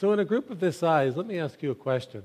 So, in a group of this size, let me ask you a question.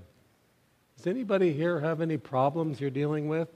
Does anybody here have any problems you're dealing with?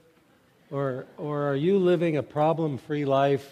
Or, or are you living a problem free life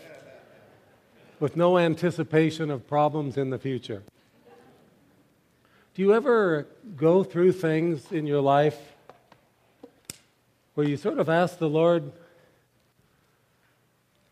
with no anticipation of problems in the future? Do you ever go through things in your life where you sort of ask the Lord,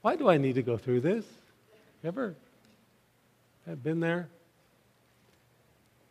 why do I need to go through this? Ever have been there?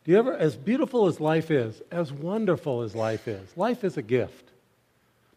Do you ever, as beautiful as life is, as wonderful as life is, life is a gift.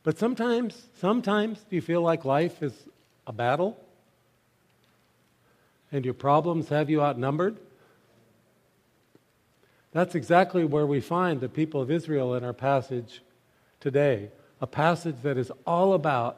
But sometimes, sometimes, do you feel like life is a battle? And your problems have you outnumbered? That's exactly where we find the people of Israel in our passage today. A passage that is all about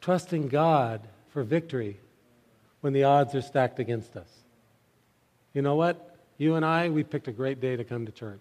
trusting God for victory when the odds are stacked against us. You know what? You and I, we picked a great day to come to church.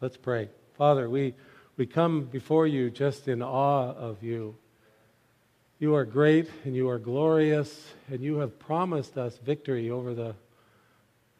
Let's pray. Father, we, we come before you just in awe of you. You are great and you are glorious, and you have promised us victory over the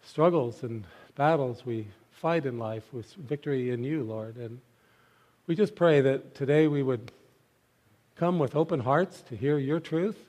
struggles and battles we fight in life with victory in you, Lord. And we just pray that today we would come with open hearts to hear your truth.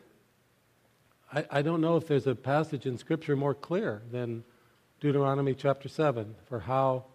I, I don't know if there's a passage in Scripture more clear than Deuteronomy chapter 7 for how,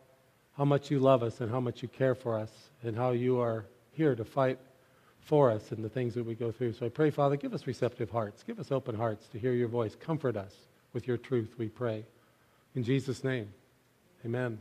how much you love us and how much you care for us and how you are here to fight for us in the things that we go through. So I pray, Father, give us receptive hearts. Give us open hearts to hear your voice. Comfort us with your truth, we pray. In Jesus' name, amen.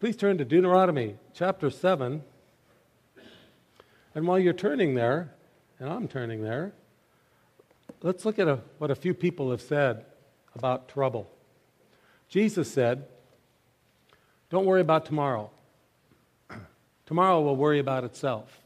Please turn to Deuteronomy chapter 7. And while you're turning there, and I'm turning there, let's look at a, what a few people have said about trouble. Jesus said, Don't worry about tomorrow. tomorrow will worry about itself.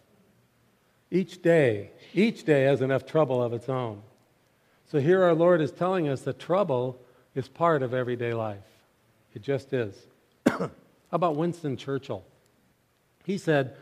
Each day, each day has enough trouble of its own. So here our Lord is telling us that trouble is part of everyday life. It just is. How about Winston Churchill? He said,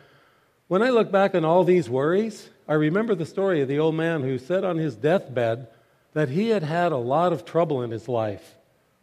When I look back on all these worries, I remember the story of the old man who said on his deathbed that he had had a lot of trouble in his life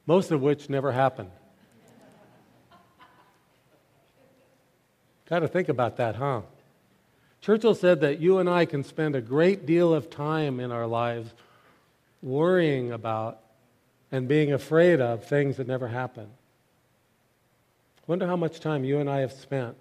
most of which never happened. Got to think about that, huh? Churchill said that you and I can spend a great deal of time in our lives worrying about and being afraid of things that never happen. Wonder how much time you and I have spent.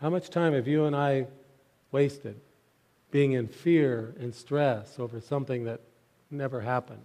How much time have you and I wasted being in fear and stress over something that never happened?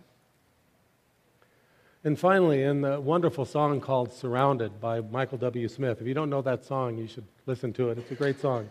And finally, in the wonderful song called Surrounded by Michael W. Smith. If you don't know that song, you should listen to it. It's a great song.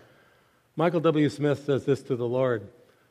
Michael W. Smith says this to the Lord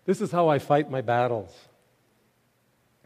This is how I fight my battles.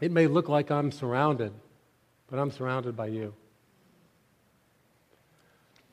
It may look like I'm surrounded, but I'm surrounded by you.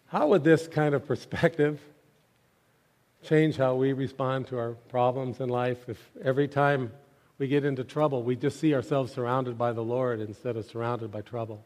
How would this kind of perspective change how we respond to our problems in life if every time we get into trouble, we just see ourselves surrounded by the Lord instead of surrounded by trouble.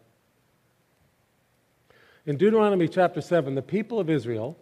In Deuteronomy chapter 7, the people of Israel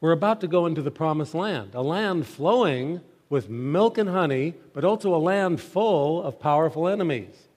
were about to go into the promised land, a land flowing with milk and honey, but also a land full of powerful enemies.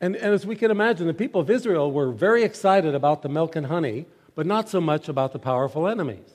And, and, as we can imagine, the people of Israel were very excited about the milk and honey, but not so much about the powerful enemies.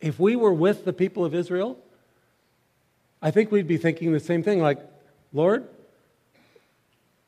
If we were with the people of Israel, I think we'd be thinking the same thing like, Lord,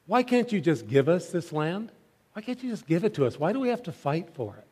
why can't you just give us this land? Why can't you just give it to us? Why do we have to fight for it?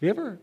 Have you ever,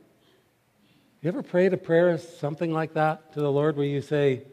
you ever prayed a prayer something like that to the Lord where you say,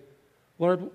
Lord,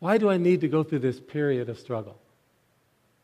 why do I need to go through this period of struggle?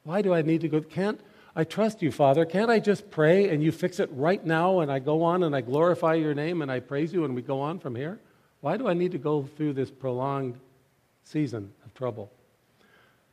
Why do I need to go? Can't I trust you, Father? Can't I just pray and you fix it right now and I go on and I glorify your name and I praise you and we go on from here? Why do I need to go through this prolonged season of trouble?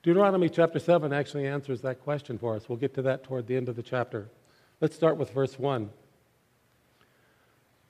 Deuteronomy chapter 7 actually answers that question for us. We'll get to that toward the end of the chapter. Let's start with verse 1.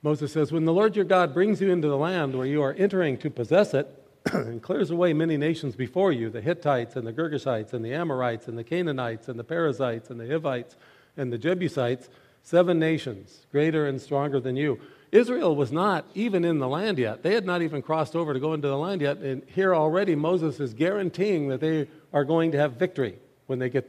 Moses says, When the Lord your God brings you into the land where you are entering to possess it, and clears away many nations before you the Hittites and the Girgashites and the Amorites and the Canaanites and the Perizzites and the Hivites and the Jebusites seven nations, greater and stronger than you. Israel was not even in the land yet. They had not even crossed over to go into the land yet. And here already, Moses is guaranteeing that they are going to have victory when they get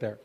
there.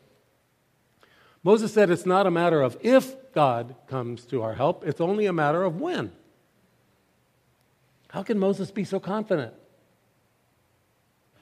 Moses said it's not a matter of if God comes to our help, it's only a matter of when. How can Moses be so confident?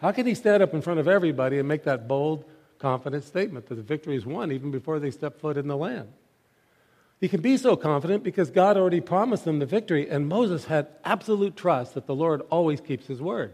How can he stand up in front of everybody and make that bold, confident statement that the victory is won even before they step foot in the land? He can be so confident because God already promised them the victory, and Moses had absolute trust that the Lord always keeps his word.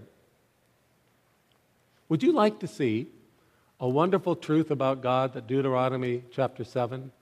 Would you like to see a wonderful truth about God that Deuteronomy chapter 7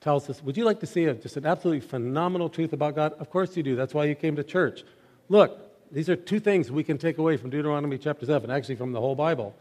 tells us? Would you like to see a, just an absolutely phenomenal truth about God? Of course you do. That's why you came to church. Look, these are two things we can take away from Deuteronomy chapter 7, actually from the whole Bible.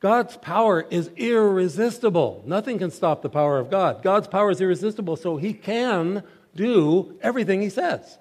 God's power is irresistible. Nothing can stop the power of God. God's power is irresistible, so he can do everything he says.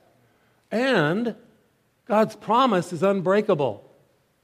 And God's promise is unbreakable.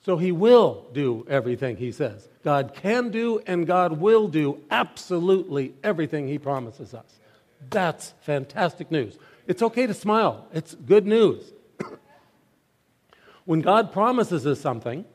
So he will do everything he says. God can do and God will do absolutely everything he promises us. That's fantastic news. It's okay to smile, it's good news. when God promises us something,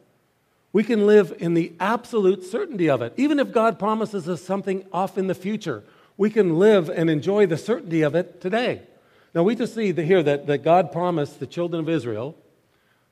we can live in the absolute certainty of it. Even if God promises us something off in the future, we can live and enjoy the certainty of it today. Now, we just see here that, that God promised the children of Israel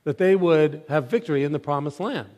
that they would have victory in the promised land.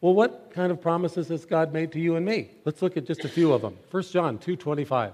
Well, what kind of promises has God made to you and me? Let's look at just a few of them. 1 John 2.25.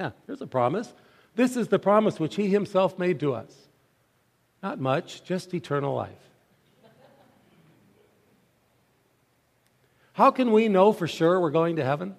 Yeah, here's a promise. This is the promise which he himself made to us. Not much, just eternal life. How can we know for sure we're going to heaven?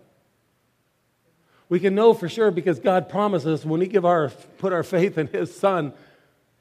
We can know for sure because God promises when we give our, put our faith in His Son,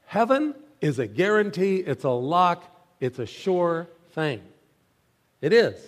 heaven is a guarantee, it's a lock, it's a sure thing. It is.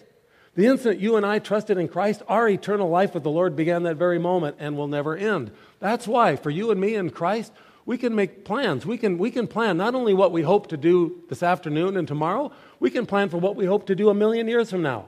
The instant you and I trusted in Christ, our eternal life with the Lord began that very moment and will never end. That's why, for you and me in Christ, we can make plans. We can, we can plan not only what we hope to do this afternoon and tomorrow, we can plan for what we hope to do a million years from now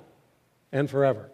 and forever.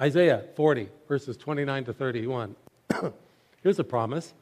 Isaiah 40, verses 29 to 31. Here's a promise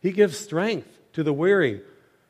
He gives strength to the weary,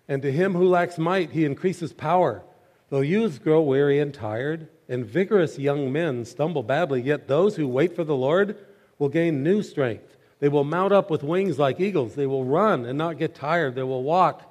and to him who lacks might, He increases power. Though youths grow weary and tired, and vigorous young men stumble badly, yet those who wait for the Lord will gain new strength. They will mount up with wings like eagles. They will run and not get tired. They will walk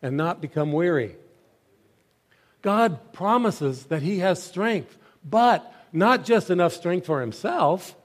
and not become weary. God promises that He has strength but not just enough strength for himself.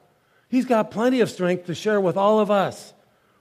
He's got plenty of strength to share with all of us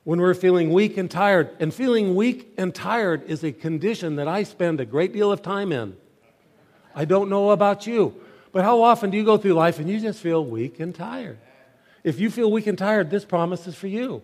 when we're feeling weak and tired. And feeling weak and tired is a condition that I spend a great deal of time in. I don't know about you, but how often do you go through life and you just feel weak and tired? If you feel weak and tired, this promise is for you.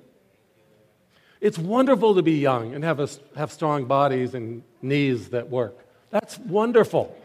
It's wonderful to be young and have, a, have strong bodies and knees that work. That's wonderful.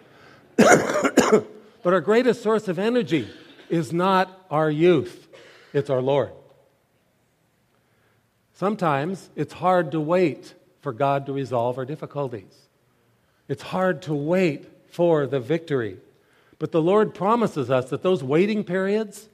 But our greatest source of energy is not our youth, it's our Lord. Sometimes it's hard to wait for God to resolve our difficulties. It's hard to wait for the victory. But the Lord promises us that those waiting periods,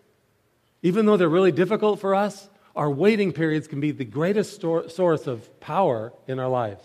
even though they're really difficult for us, our waiting periods can be the greatest source of power in our lives.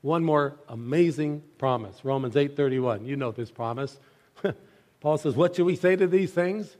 One more amazing promise. Romans 8:31. You know this promise. Paul says, "What should we say to these things?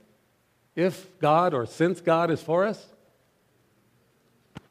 If God or since God is for us,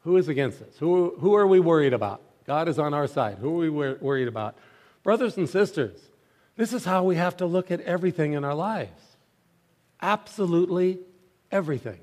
who is against us? Who, who are we worried about? God is on our side. Who are we wor- worried about? Brothers and sisters, this is how we have to look at everything in our lives. Absolutely everything.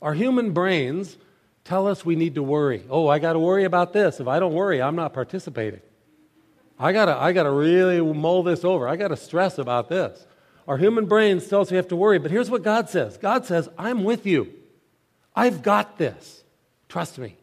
Our human brains tell us we need to worry. Oh, I got to worry about this. If I don't worry, I'm not participating. I got to I got to really mull this over. I got to stress about this. Our human brains tell us we have to worry, but here's what God says. God says, "I'm with you. I've got this. Trust me.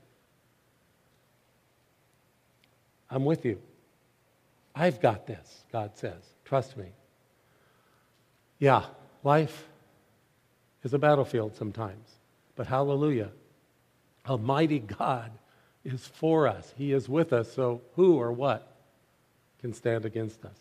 I'm with you. I've got this." God says. Trust me. Yeah, life is a battlefield sometimes. But hallelujah, Almighty God is for us. He is with us. So who or what can stand against us?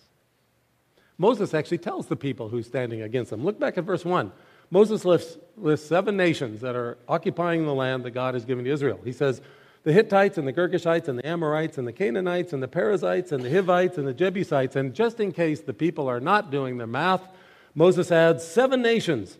Moses actually tells the people who's standing against them. Look back at verse 1. Moses lists, lists seven nations that are occupying the land that God has given to Israel. He says, the Hittites and the Girgashites and the Amorites and the Canaanites and the Perizzites and the Hivites and the Jebusites. And just in case the people are not doing their math, Moses adds seven nations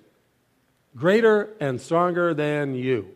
greater and stronger than you.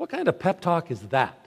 What kind of pep talk is that?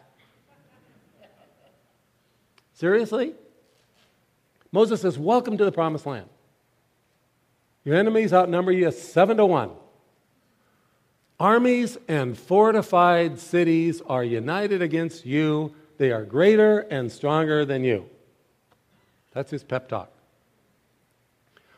Seriously? Moses says, Welcome to the promised land. Your enemies outnumber you seven to one. Armies and fortified cities are united against you. They are greater and stronger than you. That's his pep talk.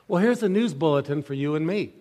Well, here's a news bulletin for you and me.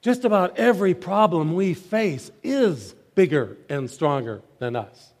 Just about every problem we face is bigger and stronger than us.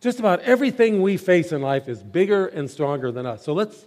Just about everything we face in life is bigger and stronger than us. So let's,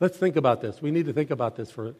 let's think about this. We need to think about this for,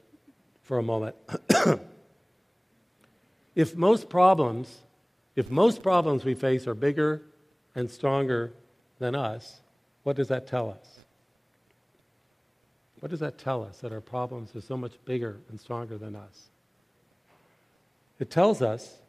for a moment. if most problems, if most problems we face are bigger and stronger than us, what does that tell us? What does that tell us that our problems are so much bigger and stronger than us? It tells us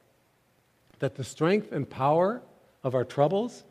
that the strength and power of our troubles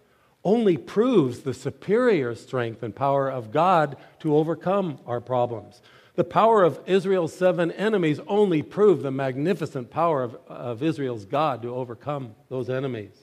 only proves the superior strength and power of God to overcome our problems. The power of Israel's seven enemies only proved the magnificent power of, of Israel's God to overcome those enemies.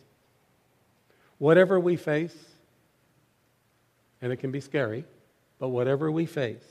Whatever we face, and it can be scary, but whatever we face,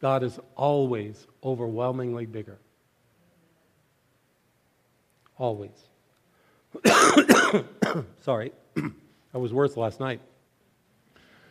God is always overwhelmingly bigger. Always. Sorry, I was worse last night.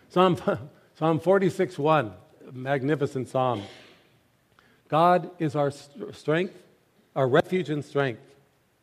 Psalm, Psalm 46 1, magnificent psalm. God is our strength, our refuge and strength.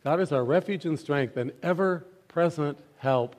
God is our refuge and strength, and ever present help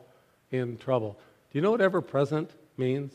in trouble. Do you know what ever present means?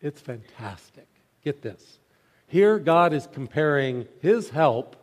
It's fantastic. Get this. Here, God is comparing his help.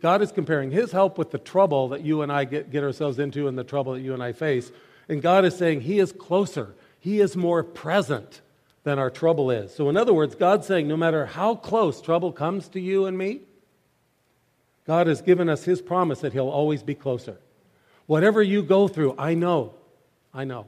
God is comparing his help with the trouble that you and I get, get ourselves into and the trouble that you and I face. And God is saying he is closer, he is more present than our trouble is. So, in other words, God's saying no matter how close trouble comes to you and me, God has given us His promise that He'll always be closer. Whatever you go through, I know, I know,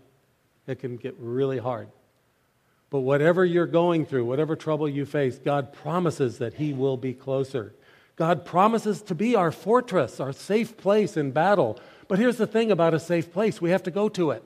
it can get really hard. But whatever you're going through, whatever trouble you face, God promises that He will be closer. God promises to be our fortress, our safe place in battle. But here's the thing about a safe place we have to go to it.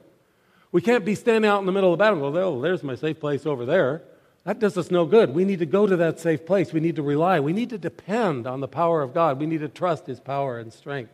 We can't be standing out in the middle of the battle go, oh, there's my safe place over there. That does us no good. We need to go to that safe place. We need to rely. We need to depend on the power of God. We need to trust His power and strength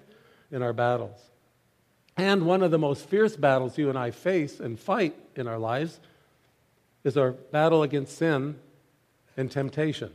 in our battles. And one of the most fierce battles you and I face and fight in our lives is our battle against sin and temptation.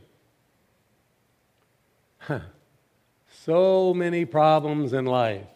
So many problems in life.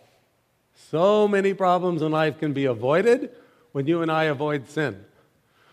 So many problems in life can be avoided when you and I avoid sin.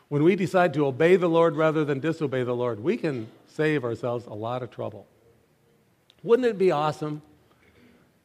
When we decide to obey the Lord rather than disobey the Lord, we can save ourselves a lot of trouble. Wouldn't it be awesome?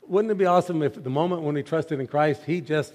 Wouldn't it be awesome if the moment when we trusted in Christ, He just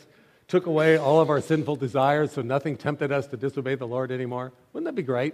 took away all of our sinful desires so nothing tempted us to disobey the Lord anymore? Wouldn't that be great?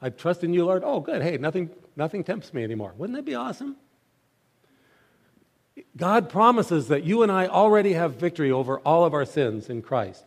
I trust in you, Lord. Oh, good. Hey, nothing, nothing tempts me anymore. Wouldn't that be awesome? God promises that you and I already have victory over all of our sins in Christ.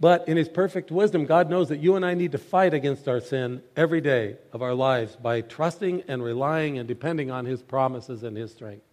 But in His perfect wisdom, God knows that you and I need to fight against our sin every day of our lives by trusting and relying and depending on His promises and His strength.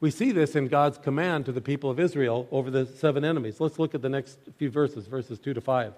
We see this in God's command to the people of Israel over the seven enemies. Let's look at the next few verses, verses 2 to 5.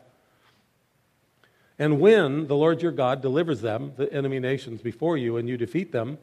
And when the Lord your God delivers them, the enemy nations, before you, and you defeat them,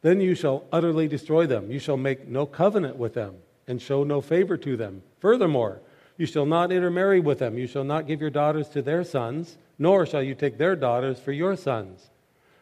then you shall utterly destroy them. You shall make no covenant with them and show no favor to them. Furthermore, you shall not intermarry with them. You shall not give your daughters to their sons, nor shall you take their daughters for your sons.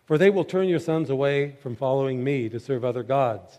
For they will turn your sons away from following me to serve other gods.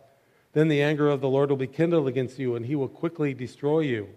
Then the anger of the Lord will be kindled against you, and he will quickly destroy you.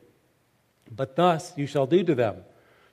But thus you shall do to them.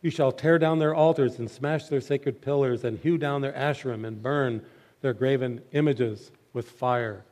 You shall tear down their altars and smash their sacred pillars, and hew down their asherim and burn their graven images with fire.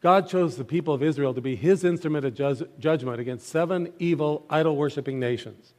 God chose the people of Israel to be his instrument of ju- judgment against seven evil, idol worshiping nations.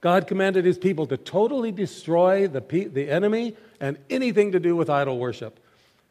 God commanded his people to totally destroy the, pe- the enemy and anything to do with idol worship.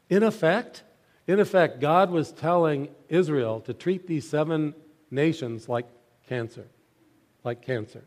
In effect, in effect, God was telling Israel to treat these seven nations like cancer, like cancer.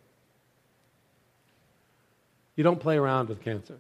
You don't play around with cancer.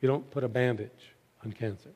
You don't put a bandage on cancer.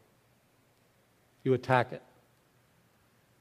You attack it.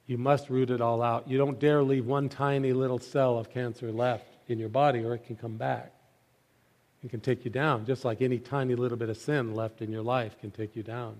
You must root it all out. You don't dare leave one tiny little cell of cancer left in your body, or it can come back. It can take you down, just like any tiny little bit of sin left in your life can take you down.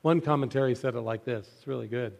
One commentary said it like this it's really good.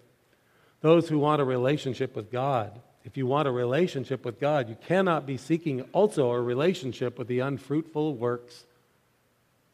Those who want a relationship with God, if you want a relationship with God, you cannot be seeking also a relationship with the unfruitful works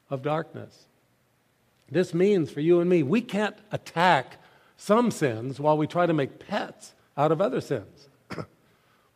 of darkness. This means for you and me, we can't attack some sins while we try to make pets out of other sins.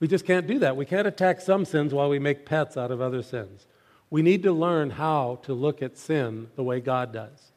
we just can't do that. We can't attack some sins while we make pets out of other sins. We need to learn how to look at sin the way God does.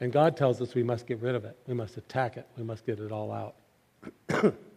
And God tells us we must get rid of it. We must attack it. We must get it all out.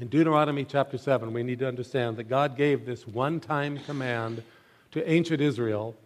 In Deuteronomy chapter 7, we need to understand that God gave this one time command to ancient Israel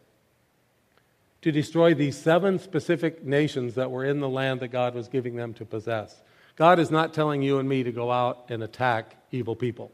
to destroy these seven specific nations that were in the land that God was giving them to possess. God is not telling you and me to go out and attack evil people.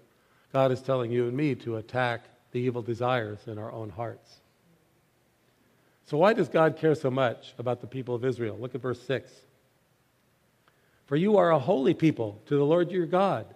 God is telling you and me to attack the evil desires in our own hearts. So, why does God care so much about the people of Israel? Look at verse 6. For you are a holy people to the Lord your God.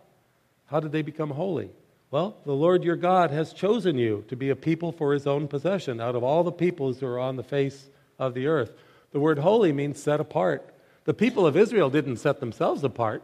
How did they become holy? Well, the Lord your God has chosen you to be a people for his own possession out of all the peoples who are on the face of the earth. The word holy means set apart. The people of Israel didn't set themselves apart,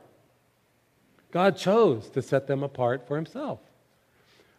God chose to set them apart for himself.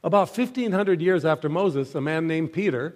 About 1,500 years after Moses, a man named Peter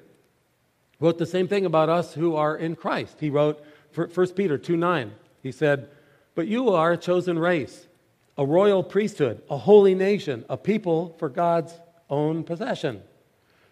wrote the same thing about us who are in Christ. He wrote 1 Peter 2 9. He said, But you are a chosen race a royal priesthood, a holy nation, a people for God's own possession,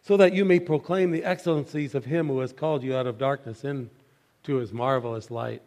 so that you may proclaim the excellencies of him who has called you out of darkness into his marvelous light.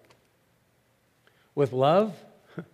With love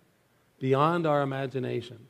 beyond our imagination,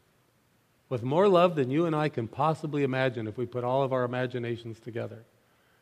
with more love than you and I can possibly imagine if we put all of our imaginations together.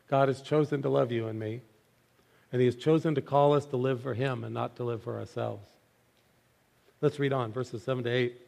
God has chosen to love you and me, and He has chosen to call us to live for Him and not to live for ourselves. Let's read on, verses 7 to 8.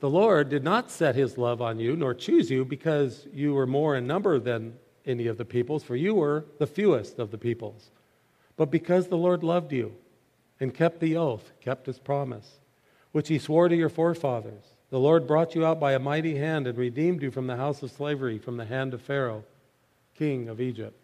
The Lord did not set his love on you, nor choose you, because you were more in number than any of the peoples, for you were the fewest of the peoples, but because the Lord loved you and kept the oath, kept his promise, which he swore to your forefathers. The Lord brought you out by a mighty hand and redeemed you from the house of slavery, from the hand of Pharaoh, king of Egypt.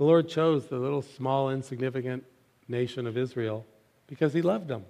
The Lord chose the little, small, insignificant nation of Israel because He loved them.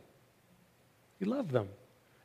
He loved them.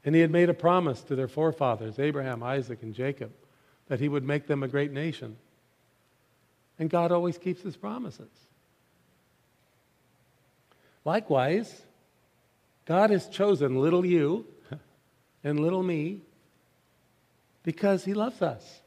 And He had made a promise to their forefathers, Abraham, Isaac, and Jacob, that He would make them a great nation. And God always keeps His promises. Likewise, God has chosen little you and little me because He loves us.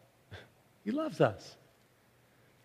He loves us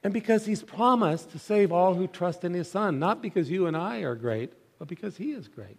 and because he's promised to save all who trust in his son, not because you and I are great, but because he is great.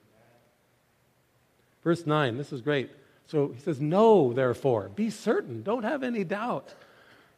Verse 9, this is great. So he says, Know, therefore, be certain, don't have any doubt.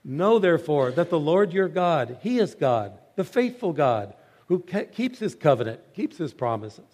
Know, therefore, that the Lord your God, he is God, the faithful God, who keeps his covenant, keeps his promises,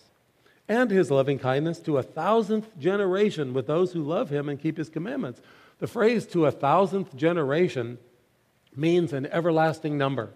and his loving kindness to a thousandth generation with those who love him and keep his commandments. The phrase to a thousandth generation means an everlasting number.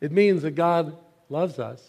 It means that God loves us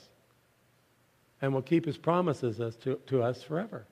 and will keep his promises as to, to us forever.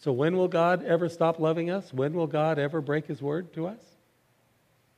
So, when will God ever stop loving us? When will God ever break his word to us?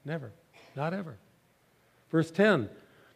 Never. Not ever. Verse 10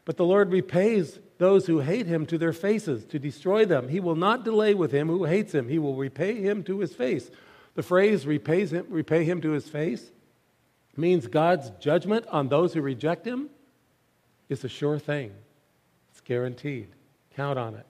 But the Lord repays those who hate him to their faces to destroy them. He will not delay with him who hates him, he will repay him to his face. The phrase repays him, repay him to his face means God's judgment on those who reject him is a sure thing. It's guaranteed. Count on it.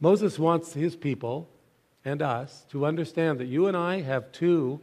Moses wants his people and us to understand that you and I have two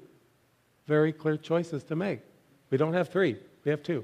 very clear choices to make. We don't have three, we have two.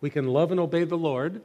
We can love and obey the Lord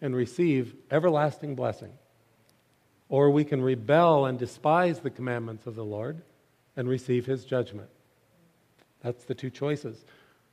and receive everlasting blessing. Or we can rebel and despise the commandments of the Lord and receive his judgment. That's the two choices.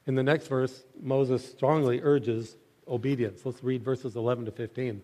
In the next verse, Moses strongly urges obedience. Let's read verses 11 to 15.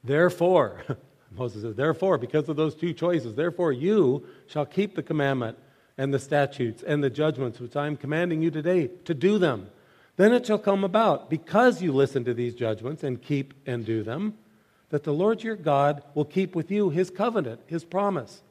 therefore, Moses says, therefore, because of those two choices, therefore you shall keep the commandment and the statutes and the judgments which I am commanding you today to do them. Then it shall come about, because you listen to these judgments and keep and do them, that the Lord your God will keep with you his covenant, his promise,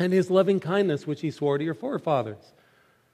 and his loving kindness which he swore to your forefathers.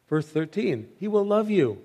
Verse 13, he will love you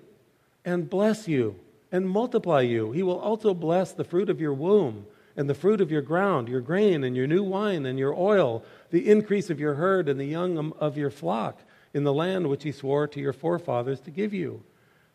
and bless you and multiply you. He will also bless the fruit of your womb and the fruit of your ground, your grain and your new wine and your oil, the increase of your herd and the young um, of your flock in the land which he swore to your forefathers to give you.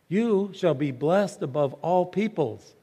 You shall be blessed above all peoples.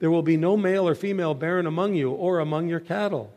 There will be no male or female barren among you or among your cattle.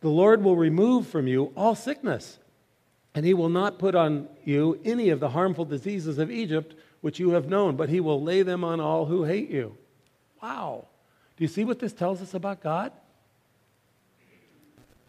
The Lord will remove from you all sickness, and he will not put on you any of the harmful diseases of Egypt which you have known, but he will lay them on all who hate you. Wow. Do you see what this tells us about God?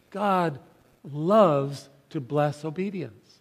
God loves to bless obedience.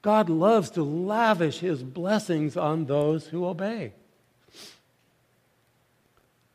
God loves to lavish his blessings on those who obey.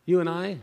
You and I,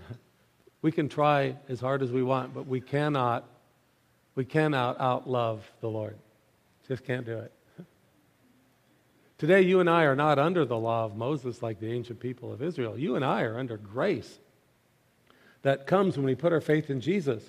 we can try as hard as we want, but we cannot, we cannot outlove the Lord. Just can't do it. Today, you and I are not under the law of Moses like the ancient people of Israel. You and I are under grace that comes when we put our faith in Jesus.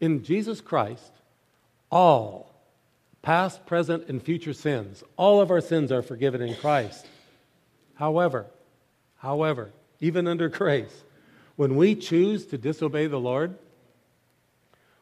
In Jesus Christ, all past, present, and future sins, all of our sins are forgiven in Christ. However, however, even under grace, when we choose to disobey the Lord,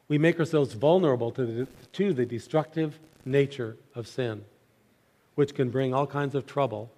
we make ourselves vulnerable to the, to the destructive nature of sin which can bring all kinds of trouble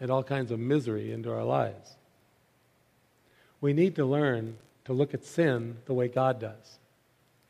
and all kinds of misery into our lives. We need to learn to look at sin the way God does.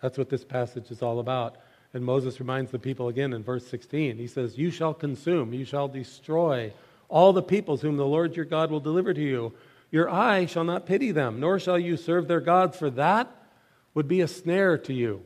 That's what this passage is all about. And Moses reminds the people again in verse 16. He says, You shall consume, you shall destroy all the peoples whom the Lord your God will deliver to you. Your eye shall not pity them, nor shall you serve their gods, for that would be a snare to you.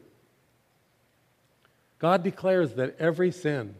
God declares that every sin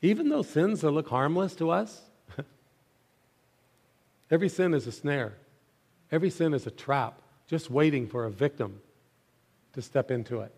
even those sins that look harmless to us, every sin is a snare. Every sin is a trap, just waiting for a victim to step into it.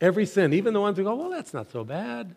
Every sin, even the ones who go, well, that's not so bad.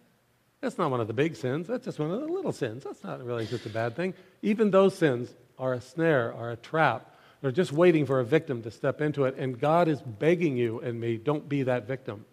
That's not one of the big sins. That's just one of the little sins. That's not really just a bad thing. Even those sins are a snare, are a trap. They're just waiting for a victim to step into it. And God is begging you and me, don't be that victim.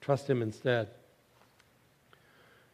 Trust Him instead.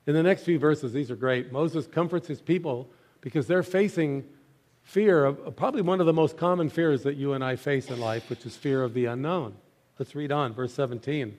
In the next few verses, these are great. Moses comforts his people because they're facing fear of probably one of the most common fears that you and I face in life, which is fear of the unknown. Let's read on, verse 17.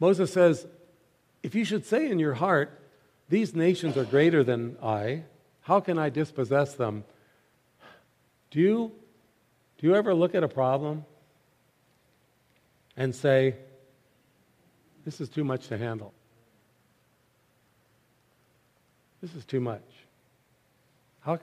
Moses says, If you should say in your heart, These nations are greater than I, how can I dispossess them? Do you, do you ever look at a problem and say, This is too much to handle? This is too much. How,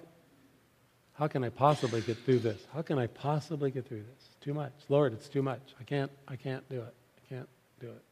how can I possibly get through this? How can I possibly get through this? Too much. Lord, it's too much. I can't, I can't do it. I can't do it.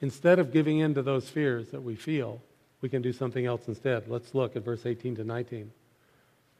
Instead of giving in to those fears that we feel, we can do something else instead. Let's look at verse 18 to 19.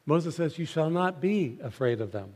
Moses says, You shall not be afraid of them.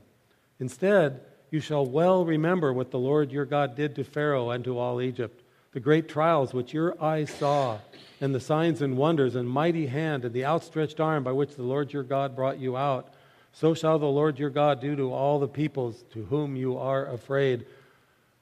Instead, you shall well remember what the Lord your God did to Pharaoh and to all Egypt, the great trials which your eyes saw and the signs and wonders and mighty hand and the outstretched arm by which the Lord your God brought you out. So shall the Lord your God do to all the peoples to whom you are afraid.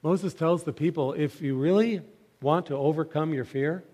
Moses tells the people if you really want to overcome your fear,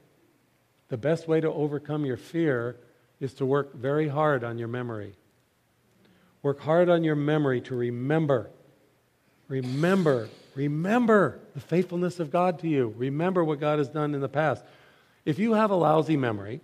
the best way to overcome your fear is to work very hard on your memory. Work hard on your memory to remember. Remember, remember the faithfulness of God to you. Remember what God has done in the past. If you have a lousy memory,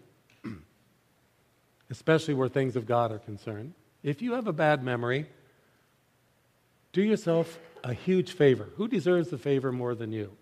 especially where things of God are concerned, if you have a bad memory, do yourself a huge favor. Who deserves the favor more than you?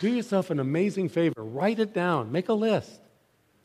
Do yourself an amazing favor. Write it down. Make a list.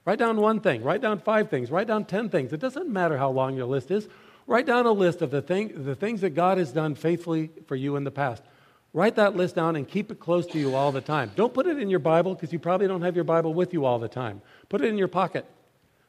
Write down one thing. Write down five things. Write down ten things. It doesn't matter how long your list is. Write down a list of the, thing, the things that God has done faithfully for you in the past. Write that list down and keep it close to you all the time. Don't put it in your Bible because you probably don't have your Bible with you all the time. Put it in your pocket.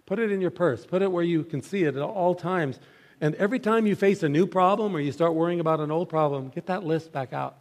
Put it in your purse. Put it where you can see it at all times. And every time you face a new problem or you start worrying about an old problem, get that list back out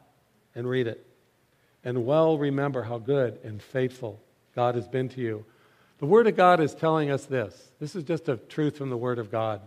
and read it. And well remember how good and faithful God has been to you. The Word of God is telling us this. This is just a truth from the Word of God.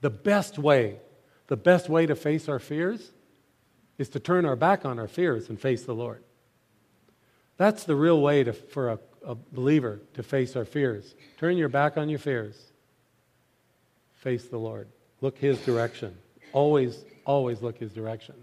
The best way, the best way to face our fears is to turn our back on our fears and face the Lord. That's the real way to, for a, a believer to face our fears. Turn your back on your fears. Face the Lord. Look His direction. Always, always look His direction.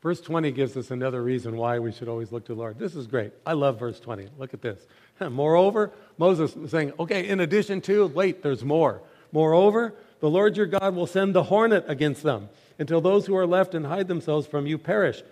Verse 20 gives us another reason why we should always look to the Lord. This is great. I love verse 20. Look at this. Moreover, Moses is saying, okay, in addition to, wait, there's more. Moreover, the Lord your God will send the hornet against them until those who are left and hide themselves from you perish.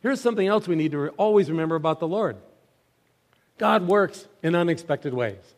Here's something else we need to always remember about the Lord God works in unexpected ways.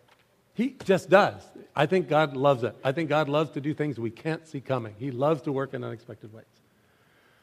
He just does. I think God loves it. I think God loves to do things we can't see coming. He loves to work in unexpected ways.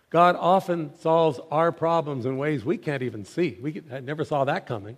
God often solves our problems in ways we can't even see. We never saw that coming.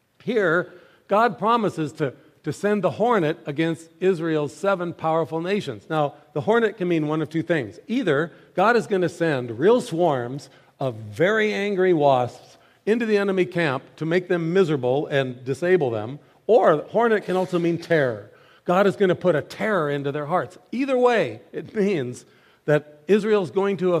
Here, God promises to to send the hornet against Israel's seven powerful nations. Now, the hornet can mean one of two things. Either God is going to send real swarms of very angry wasps into the enemy camp to make them miserable and disable them, or the hornet can also mean terror. God is going to put a terror into their hearts. Either way, it means that Israel is going to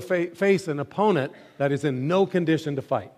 face an opponent that is in no condition to fight.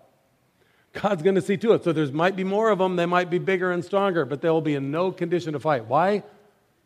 God's going to see to it. So there might be more of them. They might be bigger and stronger, but they'll be in no condition to fight. Why?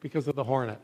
Because of the hornet.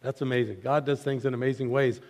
That's amazing. God does things in amazing ways.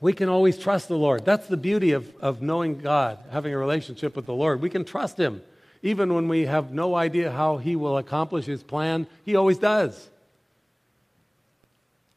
We can always trust the Lord. That's the beauty of, of knowing God, having a relationship with the Lord. We can trust Him. Even when we have no idea how He will accomplish His plan, He always does.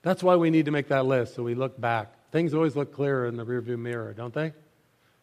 That's why we need to make that list so we look back. Things always look clearer in the rearview mirror, don't they?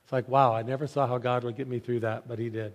It's like, wow, I never saw how God would get me through that, but He did.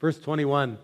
Verse 21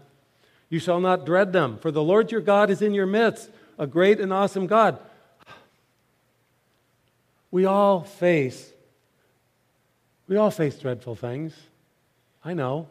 You shall not dread them, for the Lord your God is in your midst, a great and awesome God. We all face we all face dreadful things. I know.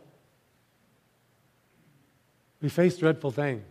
We face dreadful things.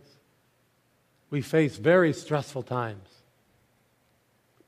We face very stressful times.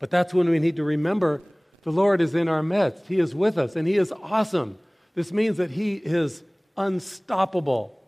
But that's when we need to remember the Lord is in our midst. He is with us, and He is awesome. This means that He is unstoppable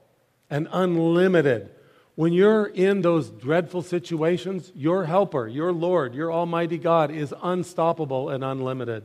and unlimited. When you're in those dreadful situations, your helper, your Lord, your Almighty God is unstoppable and unlimited.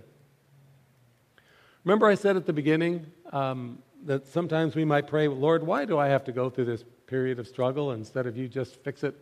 Remember, I said at the beginning um, that sometimes we might pray, Lord, why do I have to go through this period of struggle instead of you just fix it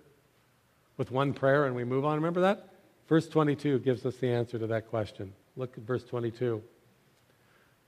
with one prayer and we move on? Remember that? Verse 22 gives us the answer to that question. Look at verse 22.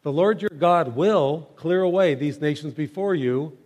The Lord your God will clear away these nations before you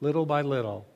little by little.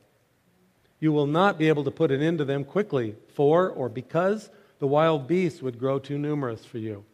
You will not be able to put an end to them quickly, for or because the wild beasts would grow too numerous for you.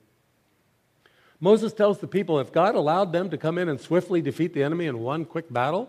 Moses tells the people if God allowed them to come in and swiftly defeat the enemy in one quick battle,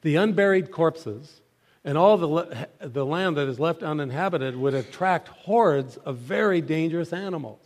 the unburied corpses and all the, the land that is left uninhabited would attract hordes of very dangerous animals.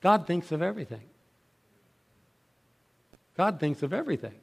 God thinks of everything. God thinks of everything.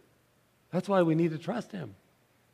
That's why we need to trust Him.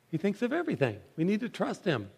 He thinks of everything. We need to trust Him.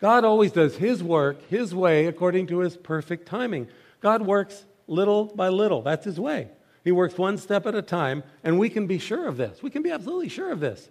God always does His work His way according to His perfect timing. God works little by little. That's His way. He works one step at a time, and we can be sure of this. We can be absolutely sure of this.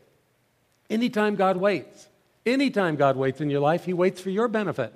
Anytime God waits, anytime God waits in your life, He waits for your benefit.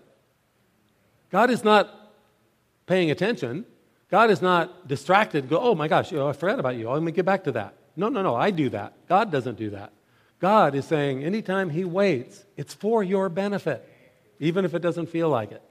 God is not paying attention. God is not distracted. Go, oh my gosh, I forgot about you. Oh, let me get back to that. No, no, no, I do that. God doesn't do that. God is saying anytime He waits, it's for your benefit, even if it doesn't feel like it.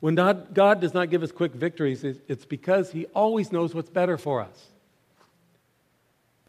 When God does not give us quick victories, it's because He always knows what's better for us.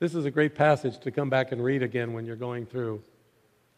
This is a great passage to come back and read again when you're going through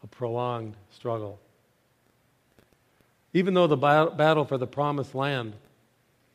a prolonged struggle. Even though the battle for the promised land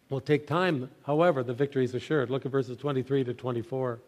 will take time, however, the victory is assured. Look at verses 23 to 24.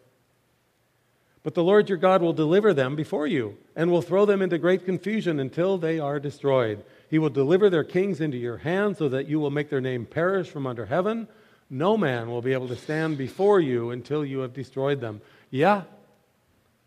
But the Lord your God will deliver them before you and will throw them into great confusion until they are destroyed. He will deliver their kings into your hand so that you will make their name perish from under heaven. No man will be able to stand before you until you have destroyed them. Yeah,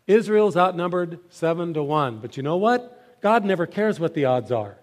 Israel's outnumbered seven to one. But you know what? God never cares what the odds are.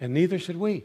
And neither should we.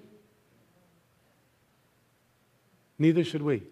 Neither should we.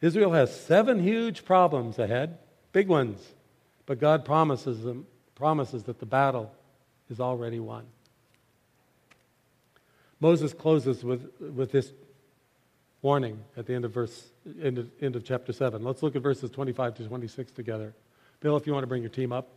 Israel has seven huge problems ahead, big ones, but God promises them promises that the battle is already won. Moses closes with, with this warning at the end of verse end of, end of chapter 7. Let's look at verses 25 to 26 together. Bill, if you want to bring your team up.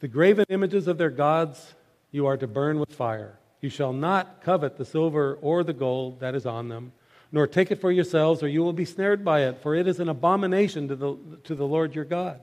The graven images of their gods you are to burn with fire. You shall not covet the silver or the gold that is on them nor take it for yourselves, or you will be snared by it, for it is an abomination to the, to the Lord your God.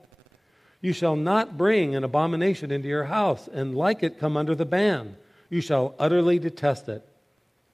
You shall not bring an abomination into your house, and like it come under the ban. You shall utterly detest it,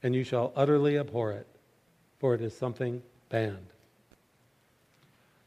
and you shall utterly abhor it, for it is something banned.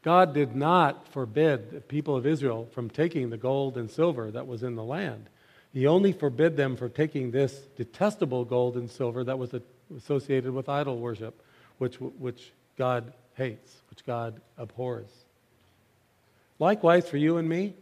God did not forbid the people of Israel from taking the gold and silver that was in the land. He only forbid them from taking this detestable gold and silver that was associated with idol worship which, which God hates, which God abhors. Likewise, for you and me,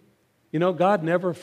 you know, God never,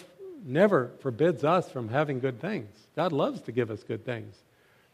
never forbids us from having good things. God loves to give us good things.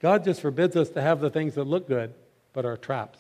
God just forbids us to have the things that look good, but are traps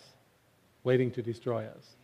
waiting to destroy us.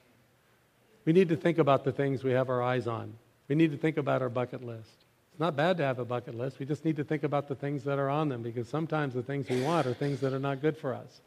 We need to think about the things we have our eyes on. We need to think about our bucket list. It's not bad to have a bucket list. We just need to think about the things that are on them because sometimes the things we want are things that are not good for us.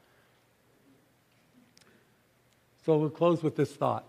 So we'll close with this thought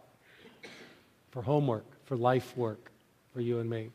for homework, for life work, for you and me.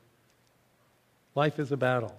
Life is a battle.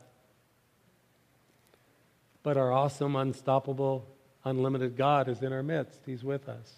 But our awesome, unstoppable, unlimited God is in our midst. He's with us.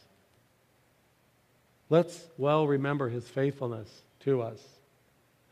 Let's well remember his faithfulness to us,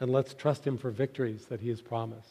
and let's trust him for victories that he has promised.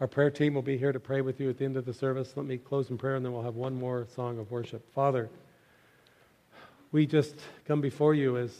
Our prayer team will be here to pray with you at the end of the service. Let me close in prayer, and then we'll have one more song of worship. Father, we just come before you as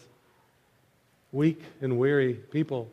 weak and weary people,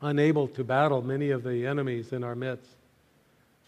unable to battle many of the enemies in our midst.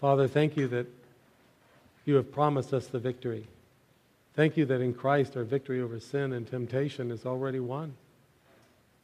Father, thank you that you have promised us the victory. Thank you that in Christ our victory over sin and temptation is already won.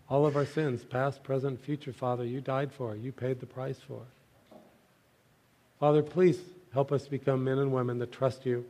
All of our sins, past, present, future, Father, you died for. You paid the price for. Father, please help us become men and women that trust you,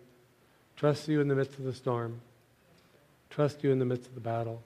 trust you in the midst of the storm, trust you in the midst of the battle.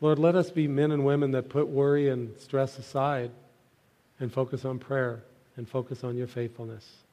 Lord, let us be men and women that put worry and stress aside and focus on prayer and focus on your faithfulness.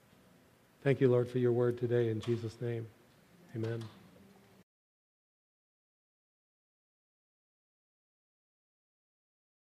Thank you, Lord, for your word today. In Jesus' name, amen.